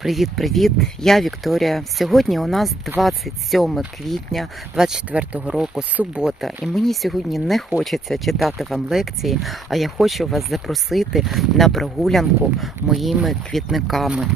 Привіт-привіт! Я Вікторія. Сьогодні у нас 27 квітня 24 року, субота, і мені сьогодні не хочеться читати вам лекції, а я хочу вас запросити на прогулянку моїми квітниками.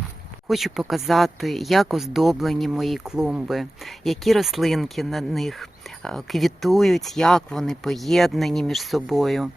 Хочу показати, як оздоблені мої клумби, які рослинки на них е, квітують, як вони поєднані між собою.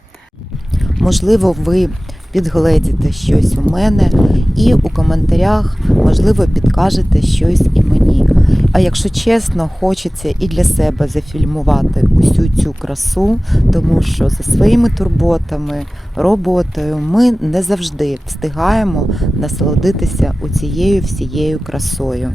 Можливо, ви підгледіте щось у мене і у коментарях, можливо, підкажете щось і мені. А якщо чесно, хочеться і для себе зафільмувати усю цю красу, тому що за своїми турботами, роботою ми не завжди встигаємо насолодитися у цією всією красою.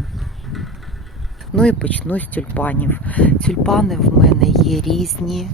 Ну і почну з тюльпанів. Тюльпани в мене є різні.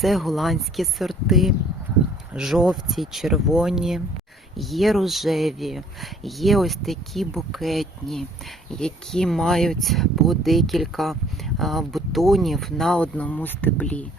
Це голландські сорти, жовті, червоні, є рожеві, є ось такі букетні, які мають по декілька бутонів на одному стеблі.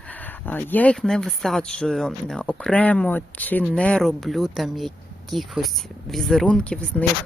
Я їх не висаджую е, окремо чи не роблю там якихось візерунків з них.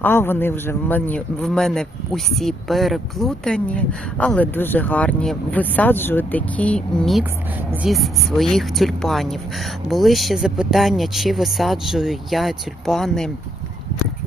А вони вже в мене, в мене усі переплутані, але дуже гарні. Висаджую такий мікс зі своїх тюльпанів. Були ще запитання, чи висаджую я тюльпани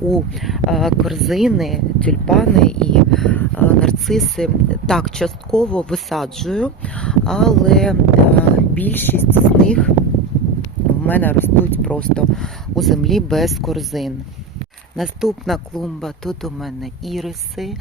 у е, корзини, тюльпани і е, нарциси. Так, частково висаджую, але е, більшість з них в мене ростуть просто у землі без корзин. Наступна клумба, тут у мене іриси,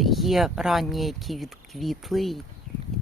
є ранні, які відквітли,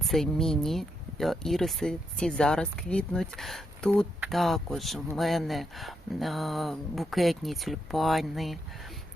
це міні е, іриси, ці зараз квітнуть. Тут також в мене букетні тюльпани.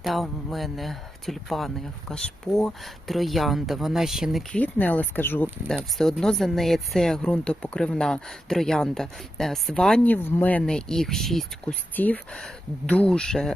Там в мене тюльпани в кашпо, троянда. Вона ще не квітне, але скажу все одно за неї це ґрунтопокривна троянда. Е, Свані в мене їх шість кустів. Дуже е,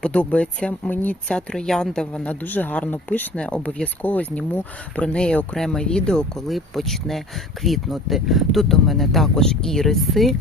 подобається мені ця троянда. Вона дуже гарно пишне. Обов'язково зніму про неї окреме відео, коли почне квітнути. Тут у мене також іриси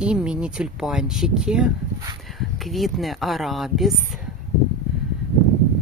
і міні-тюльпанчики квітне арабіс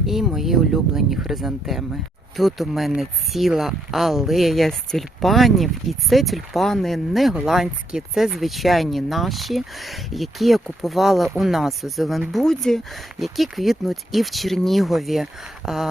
і мої улюблені хризантеми. Тут у мене ціла алея з тюльпанів, і це тюльпани не голландські, це звичайні наші, які я купувала у нас у Зеленбуді, які квітнуть і в Чернігові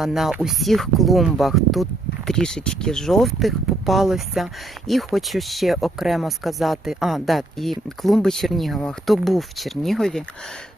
на усіх клумбах. Тут трішечки жовтих попалося. І хочу ще окремо сказати: а, да, і клумби Чернігова. Хто був в Чернігові?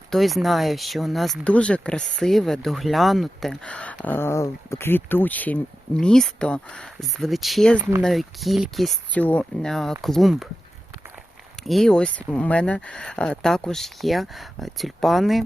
Той знає, що у нас дуже красиве, доглянуте, е, квітуче місто з величезною кількістю е, клумб. І ось у мене е, також є тюльпани,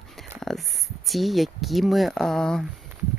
ті, якими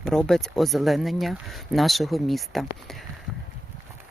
роблять озеленення нашого міста.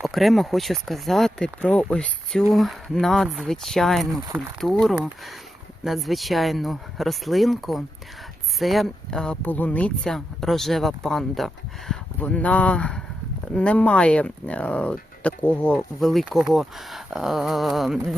Окремо хочу сказати про ось цю надзвичайну культуру, надзвичайну рослинку. Це е, полуниця рожева панда. Вона не має е, такого великого, е,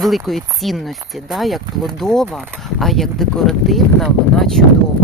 великої цінності, да, як плодова, а як декоративна, вона чудова.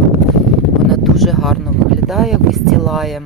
Вона дуже гарно виглядає, вистілає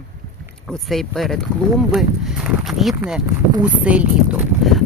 оцей перед клумби, квітне усе літо.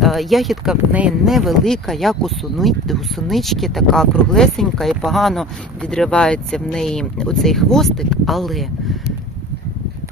Е, Ягідка в неї невелика, як у суни- сунички, така круглесенька і погано відривається в неї оцей хвостик, але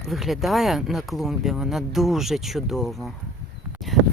виглядає на клумбі вона дуже чудово.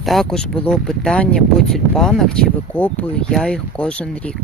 Також було питання по тюльпанах, чи викопую я їх кожен рік.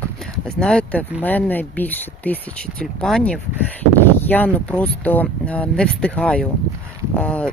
Знаєте, в мене більше тисячі тюльпанів, і я ну просто е, не встигаю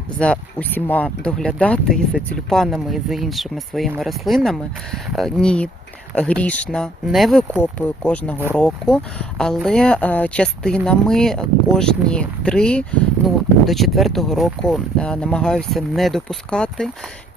за усіма доглядати і за тюльпанами, і за іншими своїми рослинами. Е, Ні. Грішна, не викопую кожного року, але е, частинами кожні три, ну до четвертого року е, намагаюся не допускати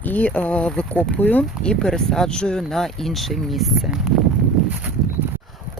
і е, викопую і пересаджую на інше місце.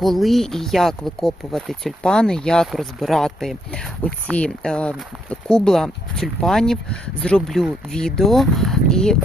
Коли і як викопувати тюльпани, як розбирати оці е, кубла тюльпанів, зроблю відео і е,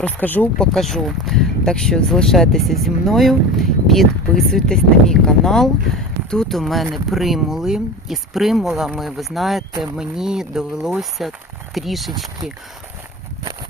розкажу, покажу. Так що залишайтеся зі мною, підписуйтесь на мій канал Тут у мене примули, і з примулами, ви знаєте, мені довелося трішечки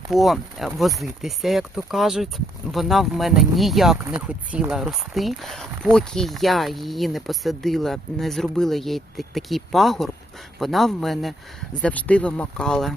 повозитися, як то кажуть. Вона в мене ніяк не хотіла рости. Поки я її не посадила, не зробила їй такий пагорб, вона в мене завжди вимакала.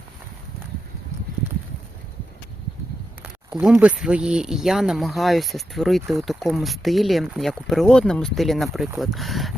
Клумби свої я намагаюся створити у такому стилі, як у природному стилі, наприклад.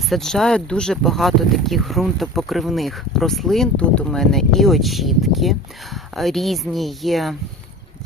Саджаю дуже багато таких ґрунтопокривних рослин. Тут у мене і очітки різні є.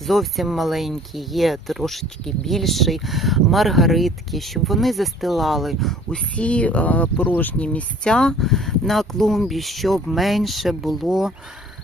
Зовсім маленькі, є трошечки більші, маргаритки, щоб вони застилали усі е, порожні місця на клумбі, щоб менше було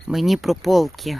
мені прополки.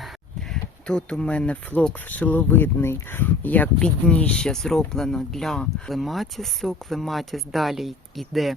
Тут у мене флокс шиловидний, як підніжжя зроблено для клематісу. Клематіс далі йде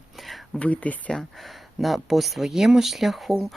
витися по своєму шляху.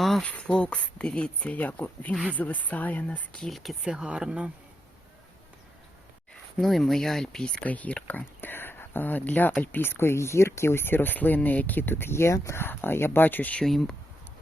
А флокс, дивіться, як він зависає, наскільки це гарно. Ну і моя альпійська гірка. Для альпійської гірки усі рослини, які тут є, я бачу, що їм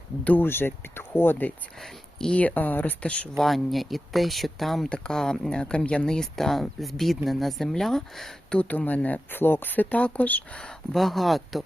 дуже підходить і розташування, і те, що там така кам'яниста, збіднена земля. Тут у мене флокси також, багато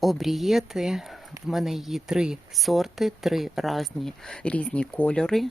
обрієти. В мене її три сорти, три різні, різні кольори.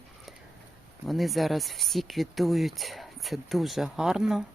Вони зараз всі квітують. Це дуже гарно.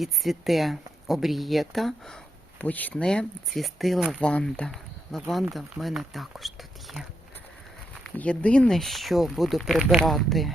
Відцвіте обрієта, почне цвісти лаванда. Лаванда в мене також тут є. Єдине, що буду прибирати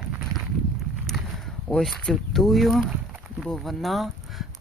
ось цю тую, бо вона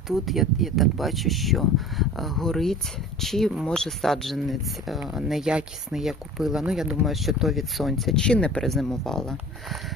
тут, я, я так бачу, що е, горить, чи може саджанець е, неякісний я купила. Ну, я думаю, що то від сонця, чи не перезимувала.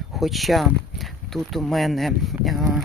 Хоча тут у мене е,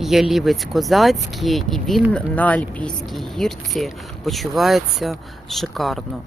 є лівець козацький, і він на Альпійській гірці почувається шикарно.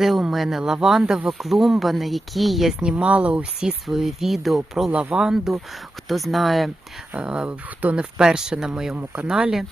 Це у мене лавандова клумба, на якій я знімала усі свої відео про лаванду. Хто знає, е, хто не вперше на моєму каналі, е,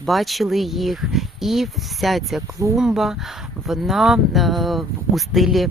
бачили їх. І вся ця клумба, вона е, у стилі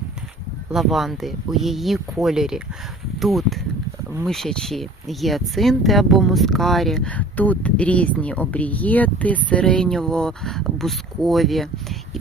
лаванди, у її кольорі. Тут мишачі гіацинти або мускарі, тут різні обрієти сиреньово-бускові,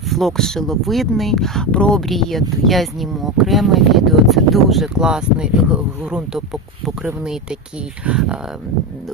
флок шиловидний. Про обрієт я зніму окреме відео. Це дуже класний ґрунтопокривний такий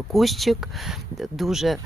кущик, дуже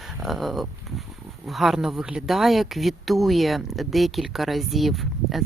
гарно виглядає, квітує декілька разів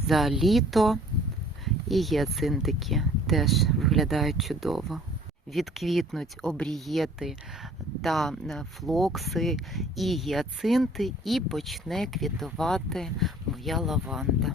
за літо. І гіацинтики теж виглядають чудово. Відквітнуть обрієти та е, флокси і гіацинти, і почне квітувати моя лаванда.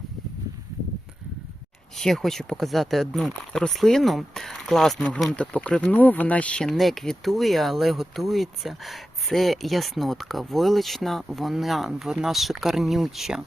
Ще хочу показати одну рослину, класну ґрунтопокривну. Вона ще не квітує, але готується. Це яснотка войлочна, вона, вона шикарнюча,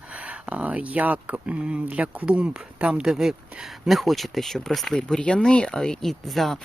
як для клумб, там, де ви не хочете, щоб росли бур'яни, і за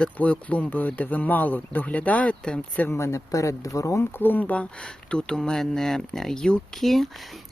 такою клумбою, де ви мало доглядаєте. Це в мене перед двором клумба. Тут у мене е, юки,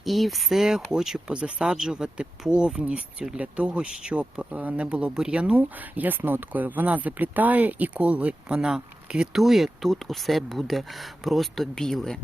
і все хочу позасаджувати повністю для того, щоб е, не було бур'яну ясноткою. Вона заплітає, і коли вона квітує, тут усе буде просто біле.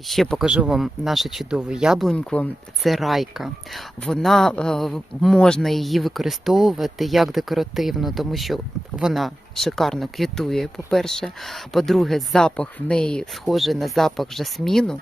Ще покажу вам нашу чудову яблуньку. Це райка. Вона е, можна її використовувати як декоративну, тому що вона шикарно квітує, по-перше. По-друге, запах в неї схожий на запах жасміну,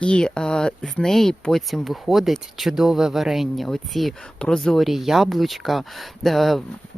і е, з неї потім виходить чудове варення. Оці прозорі яблучка е,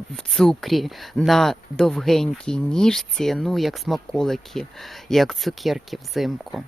в цукрі на довгенькій ніжці, ну як смаколики, як цукерки взимку.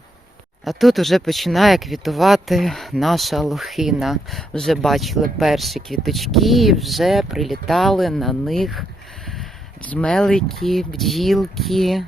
А тут уже починає квітувати наша лохина. Вже бачили перші квіточки, вже прилітали на них джмелики, бджілки.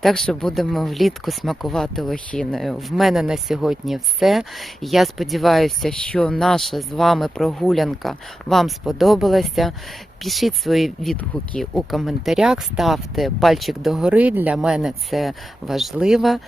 Так що будемо влітку смакувати лохіною. В мене на сьогодні все. Я сподіваюся, що наша з вами прогулянка вам сподобалася. Пишіть свої відгуки у коментарях, ставте пальчик догори. Для мене це важливо.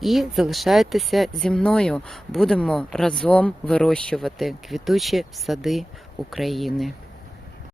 І залишайтеся зі мною. Будемо разом вирощувати квітучі сади України.